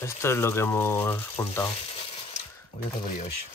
Esto es lo que hemos juntado. Brioche.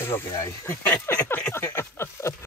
es lo que hay.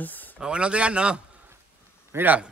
días! No, buenos días, no. Mira,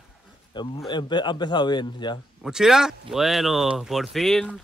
Em- empe- ha empezado bien ya. mochila. Bueno, por fin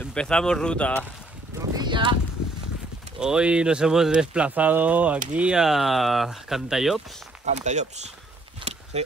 empezamos ruta. Hoy nos hemos desplazado aquí a Cantallops. Cantallops. Sí.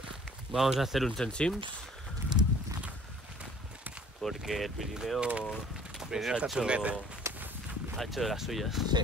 Vamos a hacer un Sensims. Porque el Pirineo, nos Pirineo ha, está hecho. Ha hecho de las suyas. Sí.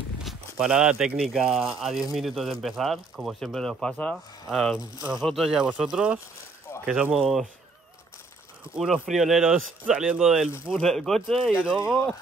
Parada técnica a 10 minutos de empezar, como siempre nos pasa. A nosotros y a vosotros, que somos unos frioleros saliendo del, del coche y luego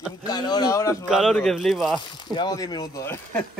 Y un calor ahora un calor que flipa. Llevamos 10 minutos. ¿eh?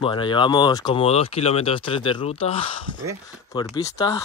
Bueno, llevamos como 2 kilómetros 3 de ruta ¿Sí? por pista.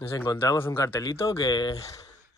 Nos encontramos un cartelito que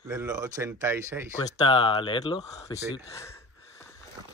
Del 86. cuesta leerlo. visi-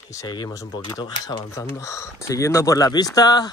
Y seguimos un poquito más avanzando. Siguiendo por la pista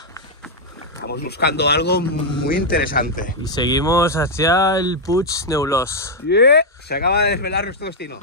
Estamos buscando algo muy interesante. y seguimos hacia el Puig Neulos. Yeah. Se acaba de desvelar nuestro destino.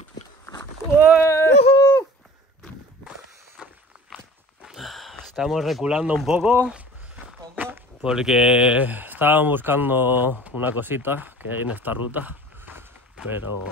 Estamos reculando un poco porque estábamos buscando una cosita que hay en esta ruta, pero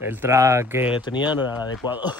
el track que tenía no era el adecuado.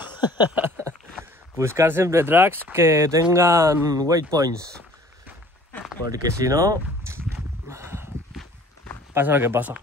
Buscar siempre tracks que tengan waypoints, porque si no, pasa lo que pasa.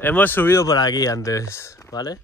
Hemos subido por aquí antes, ¿vale?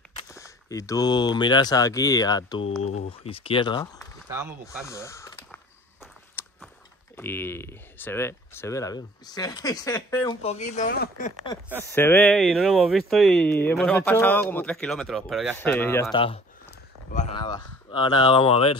Y tú miras aquí a tu izquierda Estábamos buscando, ¿eh? Y se ve, se ve el avión. Se, se ve un poquito, ¿no? Se ve y no lo hemos visto y hemos, Hemos, hecho... pasado como 3 kilómetros, pero ya está. Sí, nada ya más. está. No pasa nada. Ahora vamos a ver.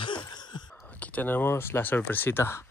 Aquí tenemos la sorpresita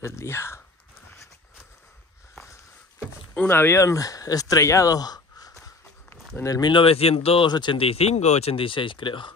del día. Un avión estrellado en el 1985-86 creo.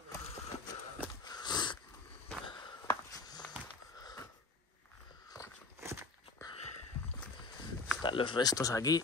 Los restos aquí,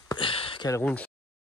que algún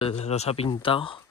los ha pintado.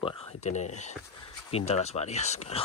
Bueno, y tiene pintadas varias, claro.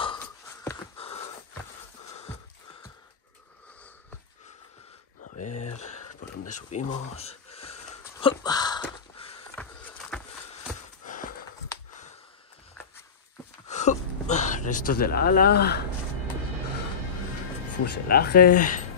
A ver, ¿por dónde subimos? Restos del ala. Fuselaje.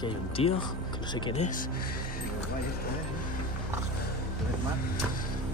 Aquí hay un tío, que no sé quién es.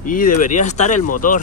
Y debería estar el motor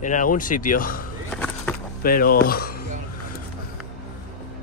en algún sitio. Pero...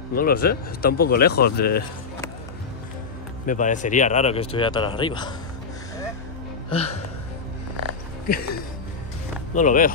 No lo sé, está un poco lejos de... Me parecería raro que estuviera tan arriba. No lo veo.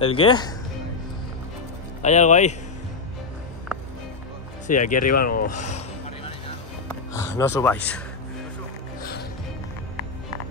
¿El qué? ¿Hay algo ahí? Sí, aquí arriba no... No subáis.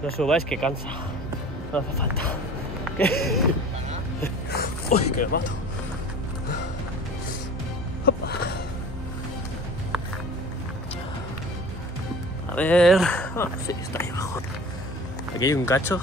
No subáis que cansa. No hace falta. ¿Qué? Uy, que me mato. A ver. Ah, sí, está ahí abajo. Aquí hay un cacho.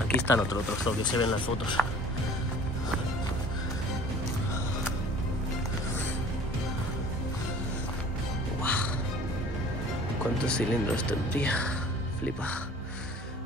Aquí está el otro trozo que se ve en las fotos. ¿Cuántos cilindros tendría? Flipa.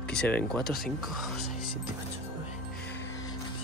Aquí se ven 4, 5, 6, 7, 8, 9.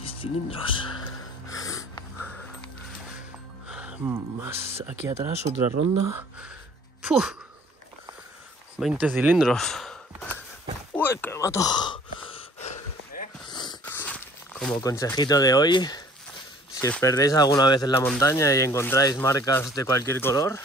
6 cilindros. Más aquí atrás, otra ronda. ¡Fu! 20 cilindros. ¡Uy, que mato! Como consejito de hoy, si os perdéis alguna vez en la montaña y encontráis marcas de cualquier color,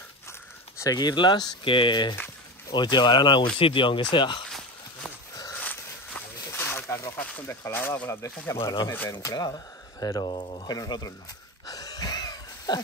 seguirlas que os llevarán a algún sitio, aunque sea. A veces con marcas rojas con descalada, pues las de esas ya mejor Bueno. te meten un fregado. Pero Pero nosotros no.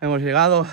Hemos llegado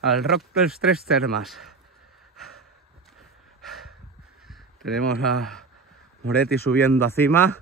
al Rock dels Tres Termas. Tenemos a Moretti subiendo a cima.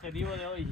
Objetivo de hoy,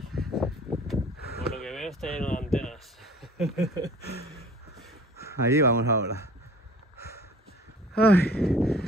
por lo que veo, está lleno de antenas. Allí vamos ahora. Ay.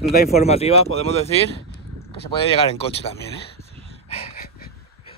Ruta informativa, podemos decir que se puede llegar en coche también, ¿eh?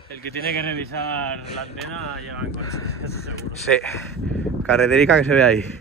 El que tiene que revisar la antena llega en coche, eso seguro. Sí. Carreterica que se ve ahí.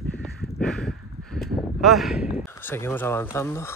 Seguimos avanzando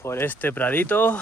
por este pradito.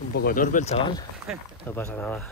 Un poco torpe el chaval. No pasa nada.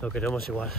Lo queremos igual.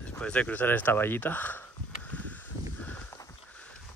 Después de cruzar esta vallita,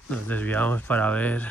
nos desviamos para ver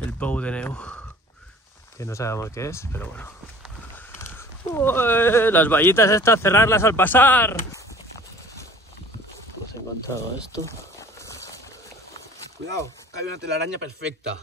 el Pou de Neu. Que no sabemos qué es, pero bueno. Las vallitas estas, cerrarlas al pasar. Hemos encontrado esto. Cuidado, que hay una telaraña perfecta.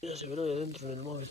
Mira, se ve lo de dentro en el móvil.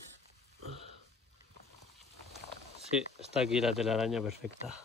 Sí, está aquí la telaraña perfecta.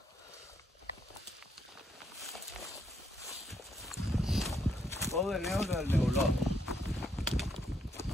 Todo de neo del neuló.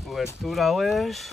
Cobertura es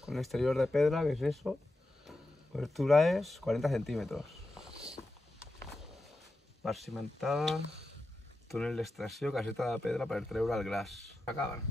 con exterior de pedra, ¿qué es eso? Cobertura es 40 centímetros. Part cimentada, túnel de extracció, caseta de pedra per treure el gras. Acaben.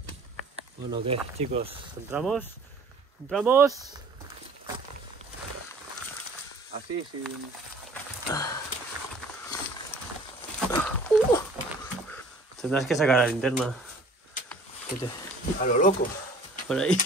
Bueno, ¿qué, chicos? ¿Entramos? ¿Entramos? Así, sin... Tendrás que sacar la linterna. A lo loco. Por ahí.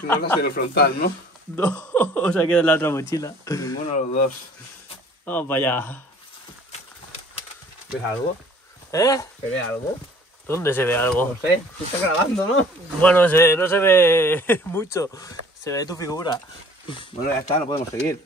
Tú no vas en el frontal, ¿no? No, o sea, queda en la otra mochila. Ninguno de los dos. Vamos para allá. ¿Ves algo? ¿Eh? ¿Se ve algo? ¿Dónde se ve algo? No sé, se está grabando, ¿no? Bueno, se, no se ve mucho. Se ve tu figura. Bueno, ya está, no podemos seguir.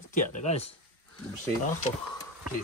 Hostia, te caes. Sí. Abajo. sí.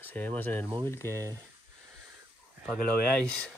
Se ve más en el móvil que. Para que lo veáis.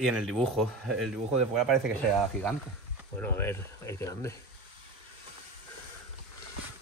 Y en el dibujo. El dibujo de fuera parece que sea gigante. Bueno, a ver, es grande.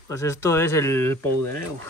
Pues esto es el Pou de Neu.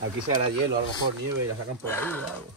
Aquí se hará hielo, a lo mejor nieve y la sacan por ahí o algo.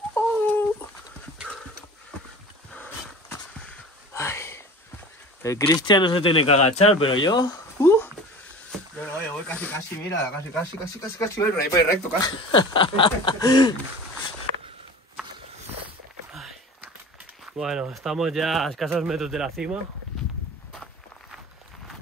El Cristian no se tiene que agachar, pero yo. ¡Uh! Yo no, yo voy casi, casi, mira, casi, casi, casi, casi, casi, voy recto, casi. Bueno, estamos ya a escasos metros de la cima.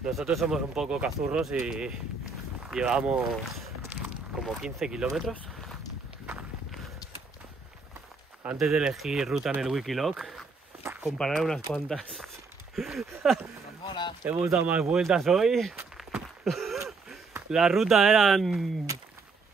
Nosotros somos un poco cazurros y llevamos como 15 kilómetros. Antes de elegir ruta en el Wikiloc, comparar unas cuantas. Hemos dado más vueltas hoy. La ruta eran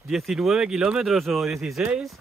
19 kilómetros o 16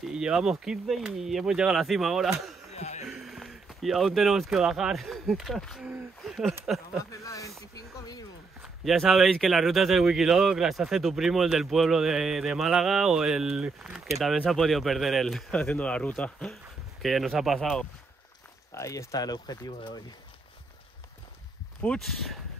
y llevamos 15 y hemos llegado a la cima ahora. Y aún tenemos que bajar. Vamos a hacer la de 25 mínimo. Ya sabéis que las rutas del Wikiloc las hace tu primo, el del pueblo de, de Málaga, o el que también se ha podido perder él haciendo la ruta, que ya nos ha pasado. Ahí está el objetivo de hoy. Puig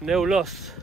Neulos.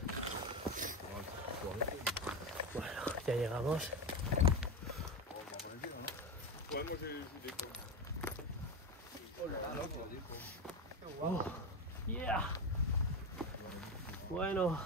Bueno, ya llegamos. Oh, yeah. Bueno,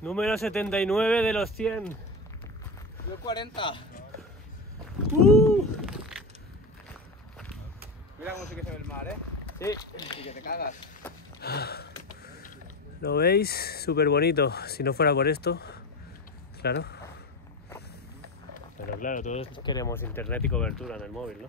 número 79 de los 100. Yo 40. ¡Uh! Mira cómo sí que se ve el mar, ¿eh? Sí. Y que te cagas. ¿Lo veis? Súper bonito. Si no fuera por esto, claro. Pero claro, todos queremos internet y cobertura en el móvil, ¿no?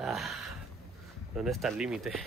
Ah, ¿Dónde está el límite?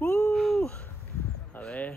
Uh, a ver.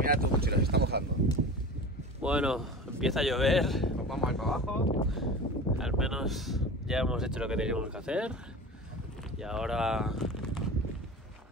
Mira tu mochila, se está mojando. Bueno, empieza a llover. Pues vamos a ir para abajo. Al menos ya hemos hecho lo que teníamos que hacer. Y ahora.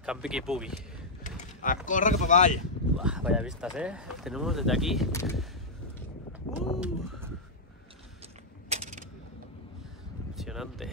Campiqui Pubi. A corre que. Buah, Vaya vistas, eh. Tenemos desde aquí. Uh. Impresionante.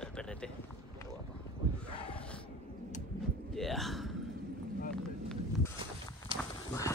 El perrete. Qué guapo. Yeah. Bueno.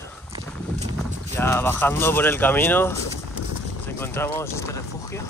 Ya bajando por el camino nos encontramos este refugio.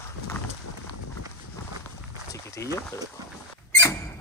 Chiquitillo, pero.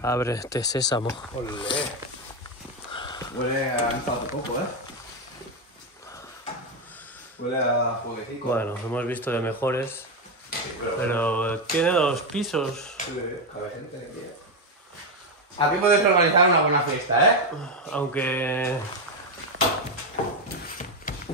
Abre este sésamo. Olé. Huele a hace poco, ¿eh? Huele a jueguecito. Bueno, hemos visto de mejores, pero tiene dos pisos. Aquí podéis organizar una buena fiesta, ¿eh? Aunque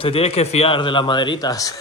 te tienes que fiar de las maderitas.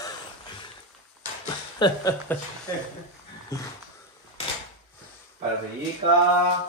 Parrillica,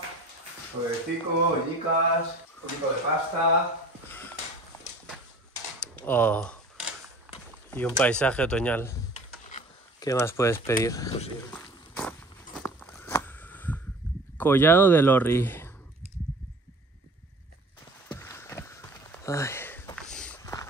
jueguecito, ollicas, un poquito de pasta. Oh, y un paisaje otoñal. ¿Qué más puedes pedir? Collado de Lorri.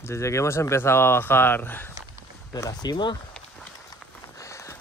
Desde que hemos empezado a bajar de la cima,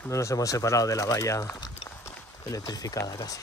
no nos hemos separado de la valla electrificada casi.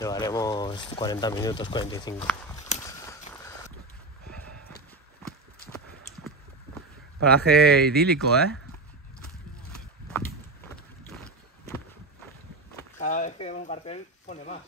Llevaremos 40 minutos, 45. Paraje idílico, ¿eh? Cada vez que vemos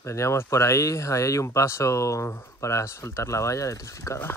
Veníamos por ahí, ahí hay un paso para soltar la valla electrificada.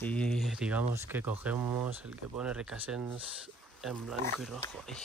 Y digamos que cogemos el que pone Recasens en blanco y rojo. Ahí.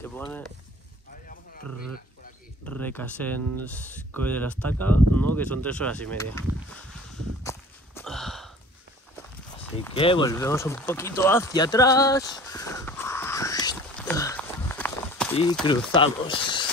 Que pone Re- Recasens Coy de la Estaca, no, que son tres horas y media. Así que volvemos un poquito hacia atrás. Y cruzamos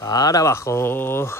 Para abajo.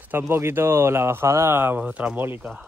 Está un poquito la bajada trambólica.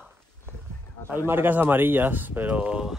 Hay marcas amarillas, pero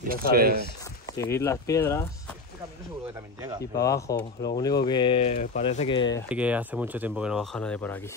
ya sabéis, seguir las piedras Este camino seguro que también llega. y para abajo. Lo único que parece que, que hace mucho tiempo que no baja nadie por aquí.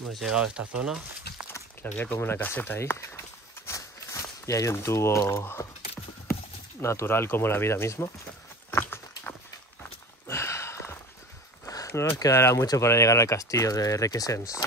Hemos llegado a esta zona, que había como una caseta ahí. Y hay un tubo natural como la vida misma. No nos quedará mucho para llegar al castillo de Requesens.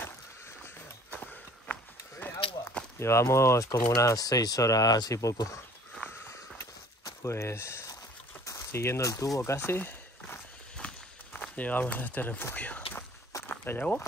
Llevamos como unas seis horas y poco. Pues siguiendo el tubo casi, llegamos a este refugio. ¿Hay agua?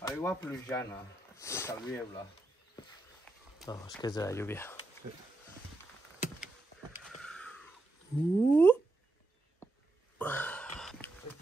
Agua plujana. Salviebla. Vamos, que es de la lluvia.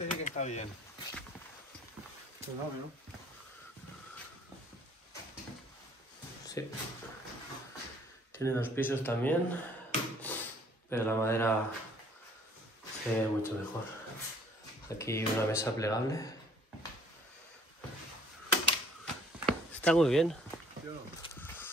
Este sí que está bien. Sí. Tiene dos pisos también, pero la madera se ve mucho mejor. Aquí una mesa plegable. Está muy bien.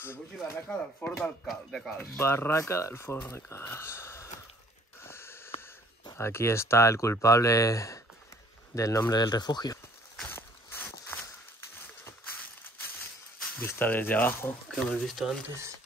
Refugi barraca del Fort del Cal, de Cals. Barraca del de Cas. Aquí está el culpable del nombre del refugio. Vista desde abajo, que hemos visto antes.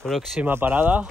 Próxima parada.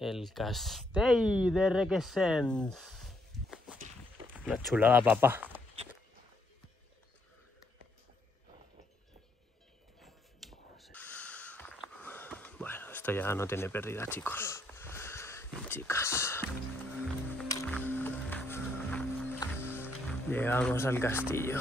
El Castell de Requesens. Una chulada, papá. Ya no tiene pérdida, chicos. Y chicas. Llegamos al castillo.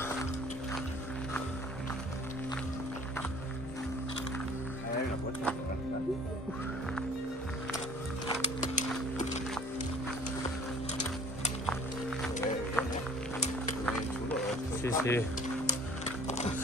Sí, sí.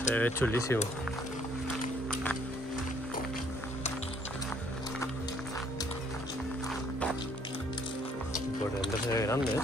Se ve chulísimo. Se ve grande, ¿eh?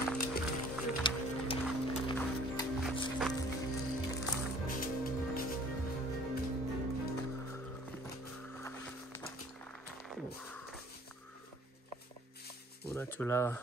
Una chulada.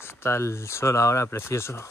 Está el sol ahora precioso.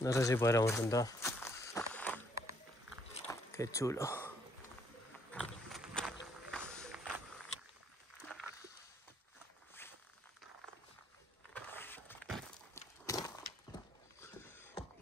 No sé si podremos entrar. Qué chulo.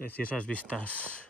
Preciosas vistas.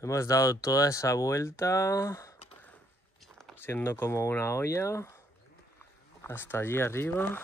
Hemos dado toda esa vuelta, siendo como una olla, hasta allí arriba.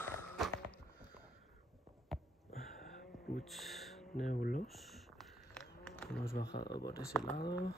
Puig Neulos. Hemos bajado por ese lado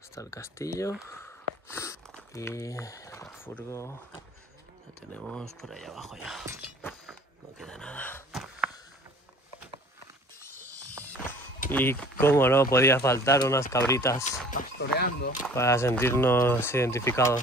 hasta el castillo. Y la furgo la tenemos por ahí abajo ya. No queda nada. Y como no podía faltar unas cabritas Pastoreando. para sentirnos identificados.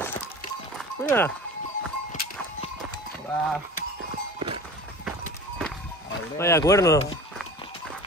Mira, Hola. vaya cuernos.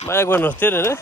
Vaya cuernos tienen, ¿eh?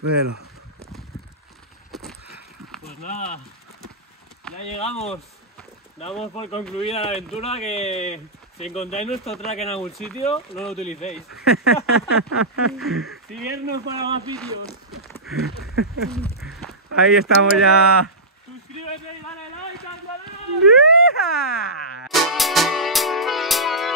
Pero. Pues nada, ya llegamos. Damos por concluida la aventura que si encontráis nuestro track en algún sitio, no lo utilicéis. Seguirnos para más vídeos. Ahí estamos ya. Suscríbete y dale like al